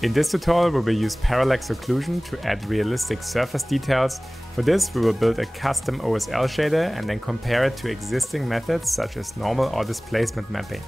In this tutorial we will use parallax occlusion to add realistic surface details. For this we will build a custom OSL shader and then compare it to existing methods such as normal or displacement mapping.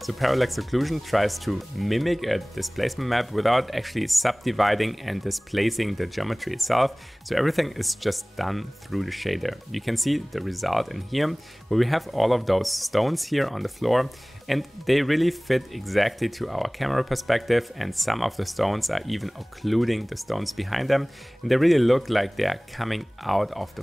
So parallax occlusion tries to mimic a displacement map without actually subdividing and displacing the geometry itself. So everything is just done through the shader. You can see the result in here where we have all of those stones here on the floor and they really fit exactly to our camera perspective and some of the stones are even occluding the stones behind them. And they really look like they are coming out of the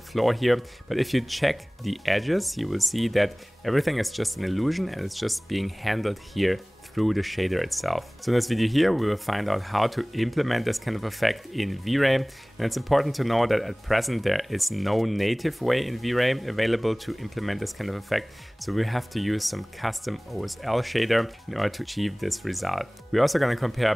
floor here. But if you check the edges you will see that everything is just an illusion and it's just being handled here through the shader itself. So in this video here, we will find out how to implement this kind of effect in V-Ray. And it's important to know that at present there is no native way in V-Ray available to implement this kind of effect. So we have to use some custom OSL shader in order to achieve this result. We're also going to compare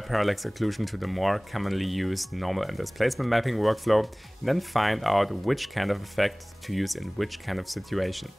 parallax occlusion to the more commonly used normal and displacement mapping workflow and then find out which kind of effect to use in which kind of situation.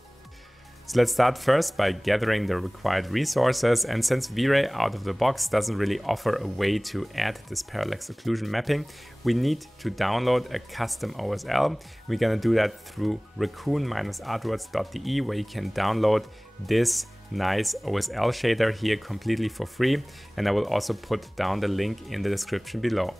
So let's start first by gathering the required resources and since V-Ray out of the box doesn't really offer a way to add this parallax occlusion mapping, we need to download a custom OSL. We're gonna do that through racoon-artworks.de where you can download this nice OSL shader here completely for free and I will also put down the link in the description below.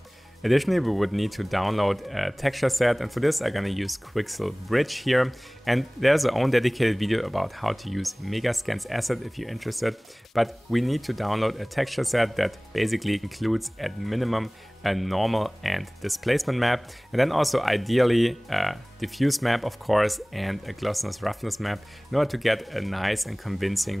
Additionally, we would need to download a texture set and for this I'm gonna use Quixel Bridge here and there's a own dedicated video about how to use Megascans asset if you're interested but we need to download a texture set that basically includes at minimum a normal and displacement map and then also ideally a diffuse map of course and a glossiness roughness map in order to get a nice and convincing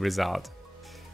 result.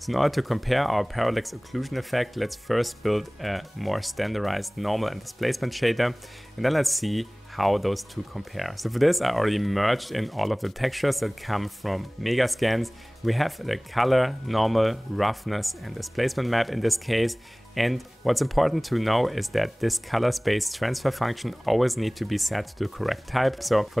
So in order to compare our parallax occlusion effect, let's first build a more standardized normal and displacement shader, and then let's see how those two compare. So for this, I already merged in all of the textures that come from Megascans. We have the color, normal, roughness, and displacement map in this case. And what's important to know is that this color space transfer function always need to be set to the correct type. So for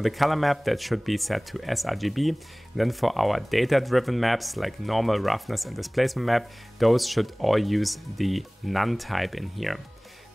the color map, that should be set to sRGB. then for our data-driven maps like normal, roughness, and displacement map, those should all use the none type in here.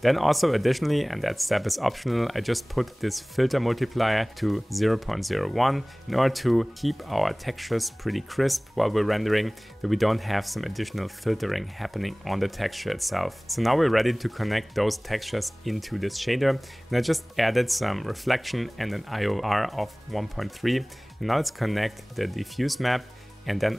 Then also additionally, and that step is optional, I just put this filter multiplier to 0.01 in order to keep our textures pretty crisp while we're rendering, that we don't have some additional filtering happening on the texture itself. So now we're ready to connect those textures into this shader. And I just added some reflection and an IOR of 1.3. And now let's connect the diffuse map and then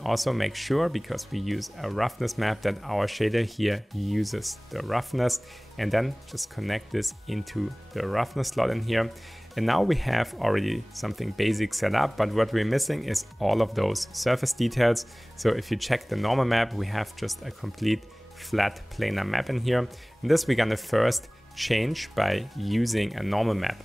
also make sure because we use a roughness map that our shader here uses the roughness. And then just connect this into the roughness slot in here. And now we have already something basic set up but what we're missing is all of those surface details. So if you check the normal map we have just a complete flat planar map in here. And this we're gonna first change by using a normal map.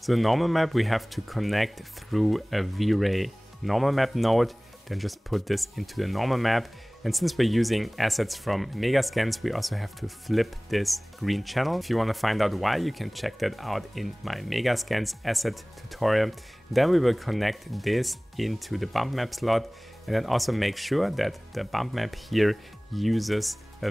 So the normal map we have to connect through a V-Ray normal map node then just put this into the normal map. And since we're using assets from Megascans, we also have to flip this green channel. If you want to find out why, you can check that out in my Megascans asset tutorial. Then we will connect this into the bump map slot and then also make sure that the bump map here uses a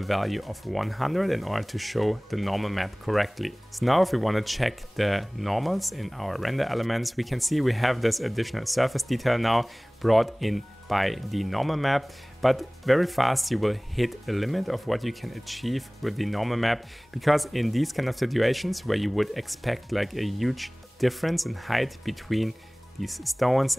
value of 100 in order to show the normal map correctly. So now if we want to check the normals in our render elements, we can see we have this additional surface detail now brought in by the normal map, but very fast you will hit a limit of what you can achieve with the normal map because in these kind of situations where you would expect like a huge difference in height between these stones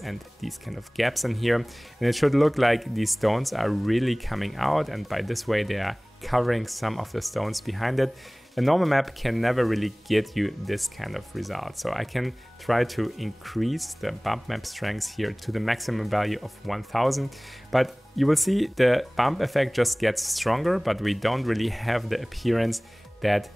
and these kind of gaps in here and it should look like these stones are really coming out and by this way they are covering some of the stones behind it a normal map can never really get you this kind of result. So I can try to increase the bump map strength here to the maximum value of 1000. But you will see the bump effect just gets stronger, but we don't really have the appearance that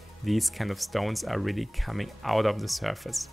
these kind of stones are really coming out of the surface.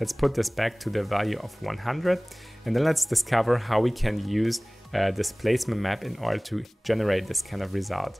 Let's put this back to the value of 100 and then let's discover how we can use uh, a displacement map in order to generate this kind of result.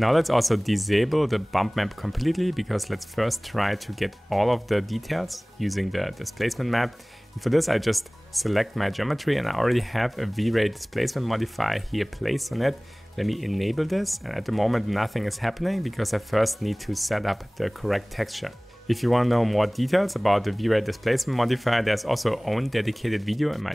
Now let's also disable the bump map completely because let's first try to get all of the details using the displacement map. And for this I just select my geometry and I already have a V-Ray displacement modifier here placed on it. Let me enable this. And at the moment, nothing is happening because I first need to set up the correct texture. If you want to know more details about the V-Ray displacement modifier, there's also own dedicated video in my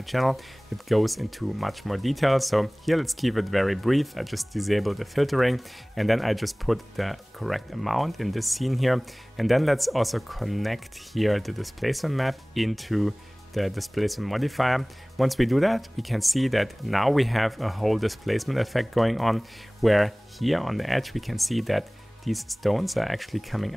channel that goes into much more detail. So here let's keep it very brief. I just disable the filtering and then I just put the correct amount in this scene here. And then let's also connect here the displacement map into the displacement modifier. Once we do that, we can see that now we have a whole displacement effect going on where here on the edge we can see that these stones are actually coming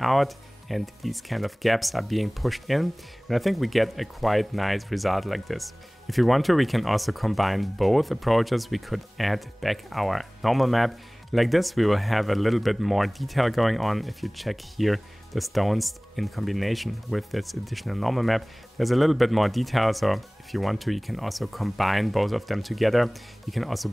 out and these kind of gaps are being pushed in. And I think we get a quite nice result like this. If we want to, we can also combine both approaches. We could add back our normal map. Like this, we will have a little bit more detail going on. If you check here, the stones in combination with this additional normal map, there's a little bit more detail. So if you want to, you can also combine both of them together. You can also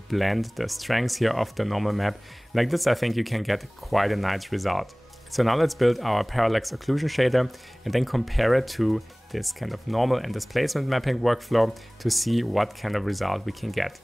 blend the strengths here of the normal map. Like this, I think you can get quite a nice result. So now let's build our parallax occlusion shader and then compare it to this kind of normal and displacement mapping workflow to see what kind of result we can get.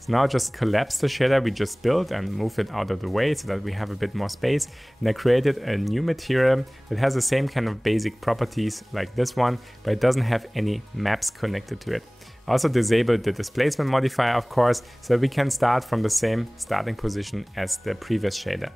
So now just collapse the shader we just built and move it out of the way so that we have a bit more space. And I created a new material that has the same kind of basic properties like this one, but it doesn't have any maps connected to it. Also disabled the displacement modifier, of course, so we can start from the same starting position as the previous shader.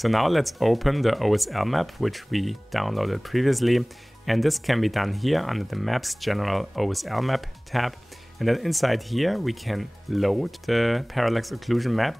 So now let's open the OSL map, which we downloaded previously. And this can be done here under the Maps General OSL map tab. And then inside here, we can load the parallax occlusion map.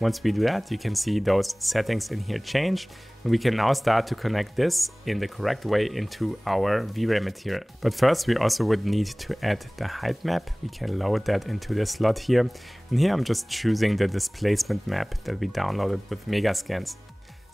Once we do that, you can see those settings in here change. And we can now start to connect this in the correct way into our V-Ray material. But first, we also would need to add the height map. We can load that into the slot here. And here I'm just choosing the displacement map that we downloaded with Megascans.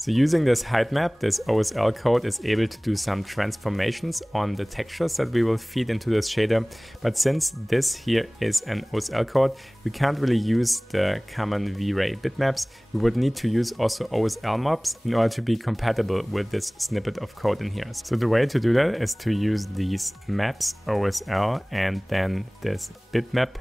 So using this height map, this OSL code is able to do some transformations on the textures that we will feed into this shader. But since this here is an OSL code, we can't really use the common V-Ray bitmaps. We would need to use also OSL maps in order to be compatible with this snippet of code in here. So the way to do that is to use these maps OSL and then this bitmap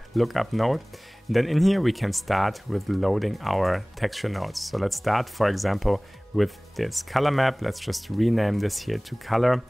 lookup node. And then in here we can start with loading our texture nodes. So let's start, for example, with this color map. Let's just rename this here to color.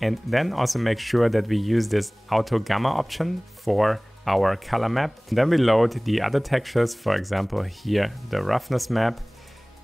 And then also make sure that we use this auto gamma option for our color map. And then we load the other textures, for example, here, the roughness map.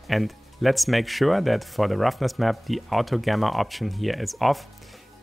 And let's make sure that for the roughness map, the auto gamma option here is off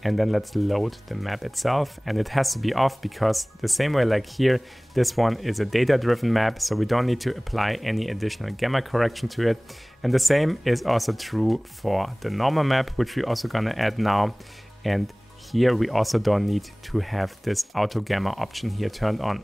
and then let's load the map itself and it has to be off because the same way like here this one is a data driven map so we don't need to apply any additional gamma correction to it and the same is also true for the normal map which we're also gonna add now and here we also don't need to have this auto gamma option here turned on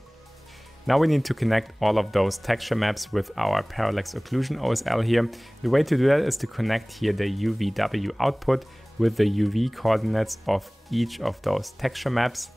now we need to connect all of those texture maps with our parallax occlusion OSL here. The way to do that is to connect here the UVW output with the UV coordinates of each of those texture maps.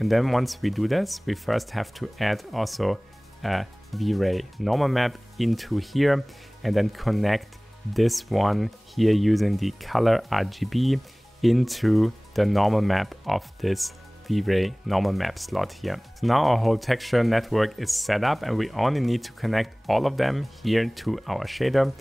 And then once we do this, we first have to add also a V-Ray normal map into here and then connect this one here using the color RGB into the normal map of this V-Ray normal map slot here. So now our whole texture network is set up and we only need to connect all of them here to our shader.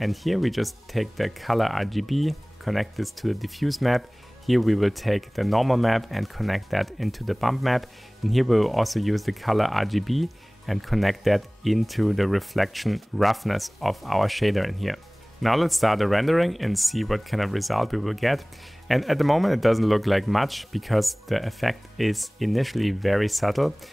And here we just take the color RGB connect this to the diffuse map. Here we will take the normal map and connect that into the bump map. And here we will also use the color RGB and connect that into the reflection roughness of our shader in here. Now let's start the rendering and see what kind of result we will get. And at the moment it doesn't look like much because the effect is initially very subtle.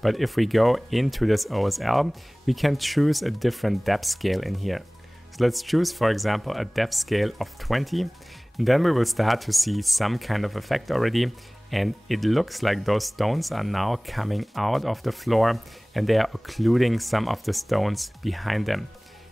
But if we go into this OSL, we can choose a different depth scale in here. So let's choose, for example, a depth scale of 20 And then we will start to see some kind of effect already and it looks like those stones are now coming out of the floor and they are occluding some of the stones behind them.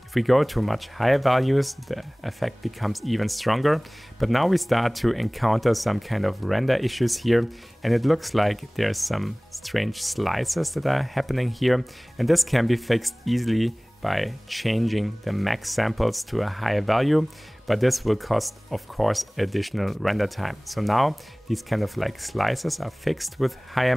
If we go to much higher values, the effect becomes even stronger. But now we start to encounter some kind of render issues here. And it looks like there's some strange slices that are happening here. And this can be fixed easily by changing the max samples to a higher value but this will cost of course additional render time. So now these kind of like slices are fixed with higher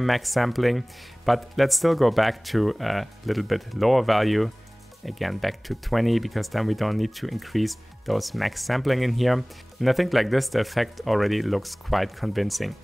max sampling, but let's still go back to a little bit lower value again back to 20 because then we don't need to increase those max sampling in here. And I think like this, the effect already looks quite convincing.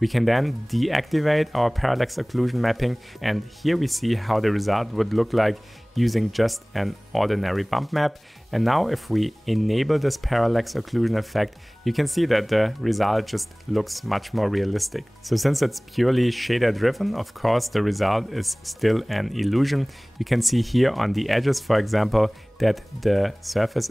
We can then deactivate our parallax occlusion mapping and here we see how the result would look like using just an ordinary bump map. And now if we enable this parallax occlusion effect, you can see that the result just looks much more realistic. So since it's purely shader driven, of course, the result is still an illusion. You can see here on the edges, for example, that the surface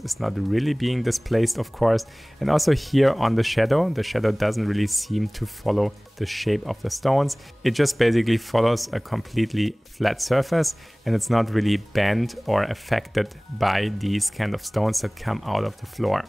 is not really being displaced, of course. And also here on the shadow, the shadow doesn't really seem to follow the shape of the stones. It just basically follows a completely flat surface and it's not really bent or affected by these kind of stones that come out of the floor.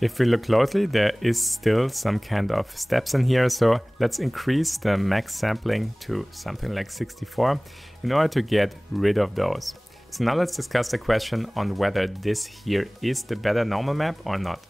If we look closely, there is still some kind of steps in here, so let's increase the max sampling to something like 64 in order to get rid of those. So now let's discuss the question on whether this here is the better normal map or not.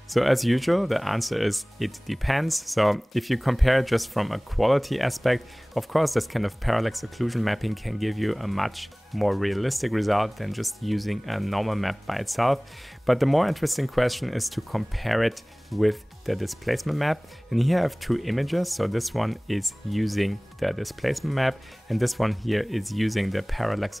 So as usual, the answer is it depends. So if you compare just from a quality aspect, of course, this kind of parallax occlusion mapping can give you a much more realistic result than just using a normal map by itself. But the more interesting question is to compare it with the displacement map. And here I have two images. So this one is using the displacement map and this one here is using the parallax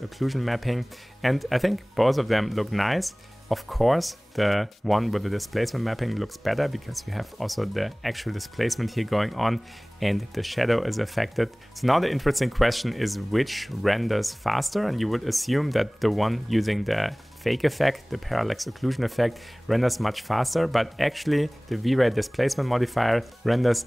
occlusion mapping. And I think both of them look nice. Of course, the one with the displacement mapping looks better because we have also the actual displacement here going on and the shadow is affected. So now the interesting question is which renders faster and you would assume that the one using the fake effect, the parallax occlusion effect, renders much faster, but actually the V-Ray displacement modifier renders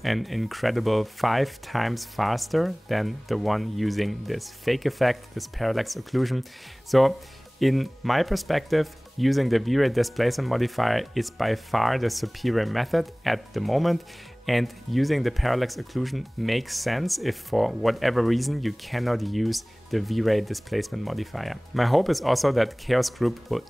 an incredible five times faster than the one using this fake effect, this parallax occlusion. So in my perspective, using the V-Ray displacement modifier is by far the superior method at the moment and using the parallax occlusion makes sense if for whatever reason you cannot use the V-Ray displacement modifier. My hope is also that Chaos Group will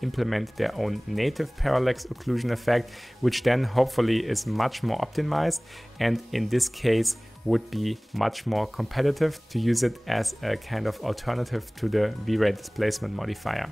implement their own native parallax occlusion effect, which then hopefully is much more optimized and in this case would be much more competitive to use it as a kind of alternative to the V-Ray displacement modifier.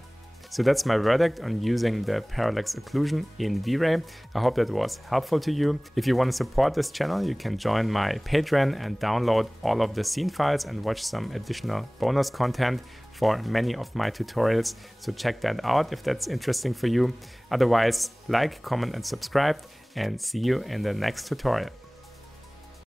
So that's my verdict on using the parallax occlusion in V-Ray. I hope that was helpful to you. If you want to support this channel, you can join my Patreon and download all of the scene files and watch some additional bonus content for many of my tutorials. So check that out if that's interesting for you. Otherwise, like, comment and subscribe and see you in the next tutorial.